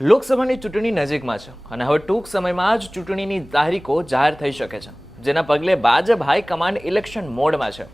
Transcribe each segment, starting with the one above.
લોકસભાની ચૂંટણી નજીકમાં છે અને હવે ટૂંક સમયમાં જ ચૂંટણીની તારીખો જાહેર થઈ શકે છે, જેના પગલે ભાજપ હાઈકમાન્ડ ઇલેક્શન મોડમાં છે.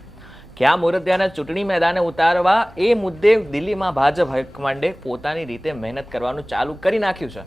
ક્યાં મોરદિયાને ચૂંટણી મેદાને ઉતારવા એ મુદ્દે દિલ્હીમાં ભાજપ હાઈકમાન્ડે પોતાની રીતે મહેનત કરવાનું ચાલુ કરી નાખ્યું છે.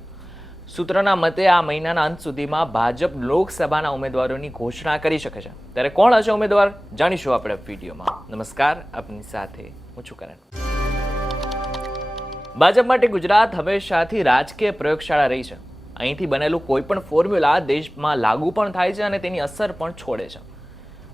સૂત્રના મતે આ મહિનાના અંત સુધીમાં ભાજપ લોકસભાના ઉમેદવારોની ઘોષણા કરી શકે છે. ત્યારે કોણ હશે ઉમેદવાર? જાણીશું આપણે વિડીયોમાં. નમસ્કાર, આપની સાથે હું છું કરણ. ભાજપ માટે ગુજરાત હંમેશાથી રાજકીય પ્રયોગશાળા રહી છે. અહીંથી બનેલું કોઈ પણ ફોર્મ્યુલા દેશમાં લાગુ પણ થાય છે અને તેની અસર પણ છોડે છે.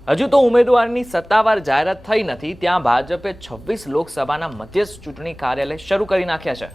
હજુ તો ઉમેદવારની સત્તાવાર જાહેરાત થઈ નથી, ત્યાં ભાજપે છવ્વીસ લોકસભાના મધ્યસ્થ ચૂંટણી કાર્યાલય શરૂ કરી નાખ્યા છે.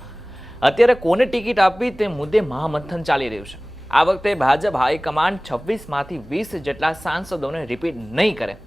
અત્યારે કોને ટિકિટ આપવી તે મુદ્દે મહામંથન ચાલી રહ્યું છે. આ વખતે ભાજપ હાઈકમાન્ડ છવ્વીસમાંથી વીસ જેટલા સાંસદોને રિપીટ નહીં કરે.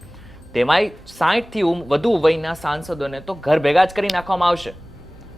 તેમાંય સાહીઠથી વધુ વયના સાંસદોને તો ઘર ભેગા જ કરી નાખવામાં આવશે.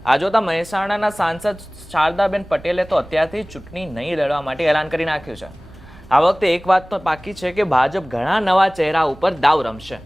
આ જોતા મહેસાણાના સાંસદ શારદાબેન પટેલે તો અત્યારથી ચૂંટણી નહીં લડવા માટે એલાન કરી નાખ્યું છે. આ વખતે એક વાત તો પાકી છે કે ભાજપ ઘણા નવા ચહેરા ઉપર દાવ રમશે.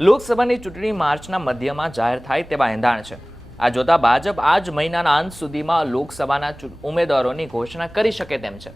લોકસભાની ચૂંટણી માર્ચના મધ્યમાં જાહેર થાય તેવા એંધાણ છે. આ જોતા ભાજપ આ જ મહિનાના અંત સુધીમાં લોકસભાના ઉમેદવારોની ઘોષણા કરી શકે તેમ છે.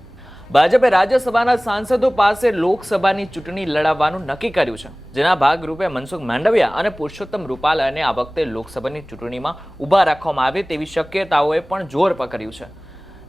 ભાજપે રાજ્યસભાના સાંસદો પાસે લોકસભાની ચૂંટણી લડાવવાનું નક્કી કર્યું છે. જેના ભાગરૂપે મનસુખ માંડવિયા અને પુરુષોત્તમ રૂપાલાને આ વખતે લોકસભાની ચૂંટણીમાં ઊભા રાખવામાં આવે તેવી શક્યતાઓએ પણ જોર પકડ્યું છે.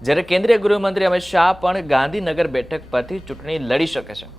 જ્યારે કેન્દ્રીય ગૃહમંત્રી અમિત શાહ પણ ગાંધીનગર બેઠક પરથી ચૂંટણી લડી શકે છે.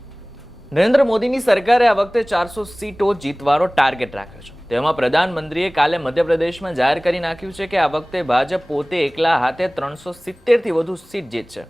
નરેન્દ્ર મોદીની સરકારે આ વખતે ચારસો સીટો જીતવાનો ટાર્ગેટ રાખ્યો છે. તેમાં પ્રધાનમંત્રીએ કાલે મધ્યપ્રદેશમાં જાહેર કરી નાખ્યું છે કે આ વખતે ભાજપ પોતે એકલા હાથે ત્રણસો સિત્તેરથી વધુ સીટ જીતશે.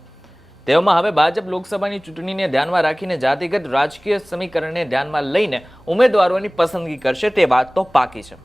તેવામાં હવે ભાજપ લોકસભાની ચૂંટણીને ધ્યાનમાં રાખીને જાતિગત રાજકીય સમીકરણને ધ્યાનમાં લઈને ઉમેદવારોની પસંદગી કરશે તે વાત તો પાકી છે.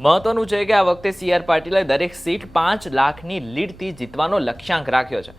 મહત્વનું છે કે આ વખતે સી આર પાટીલે દરેક સીટ પાંચ લાખની લીડથી જીતવાનો લક્ષ્યાંક રાખ્યો છે.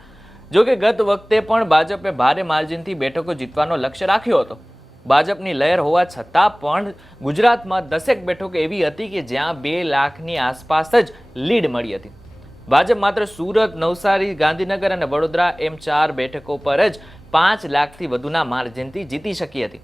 જો કે ગત વખતે પણ ભાજપે ભારે માર્જિનથી બેઠકો જીતવાનો લક્ષ્ય રાખ્યો હતો. ભાજપની લહેર હોવા છતાં પણ ગુજરાતમાં દસેક બેઠકો એવી હતી કે જ્યાં બે લાખની આસપાસ જ લીડ મળી હતી. ભાજપ માત્ર સુરત, નવસારી, ગાંધીનગર અને વડોદરા એમ ચાર બેઠકો પર જ પાંચ લાખથી વધુના માર્જિનથી જીતી શકી હતી.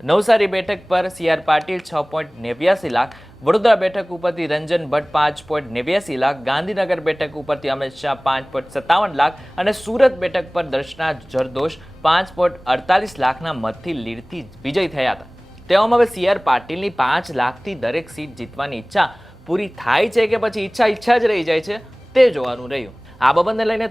નવસારી બેઠક પર સીઆર પાટીલ છ પોઈન્ટ નેવ્યાસી લાખ, વડોદરા બેઠક ઉપરથી રંજન ભટ્ટ પાંચ પોઈન્ટ નેવ્યાસી લાખ, ગાંધીનગર બેઠક ઉપરથી અમિત શાહ પાંચ પોઈન્ટ સત્તાવન લાખ અને સુરત બેઠક પર દર્શના જરદોશ પાંચ પોઈન્ટ અડતાલીસ લાખના મતથી લીડથી વિજય થયા હતા. તેવામાં હવે સીઆર પાટીલની પાંચ લાખથી દરેક સીટ જીતવાની ઈચ્છા પૂરી થાય છે કે પછી ઈચ્છા ઈચ્છા જ રહી જાય છે? તે જોવાનું રહ્યું. આ બાબતને લઈને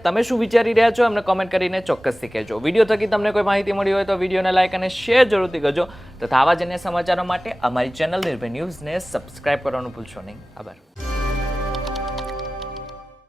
તમે શું વિચારી રહ્યા છો, અમને કોમેન્ટ કરીને ચોક્કસથી કહેજો. વીડિયો થકી તમને કોઈ માહિતી મળી હોય તો વિડીયોને લાઇક અને શેર જરૂરથી કરજો. તથા આવા જ અન્ય સમાચારો માટે અમારી ચેનલ નિર્ભય ન્યૂઝને સબસ્ક્રાઇબ કરવાનું ભૂલશો નહીં. આભાર.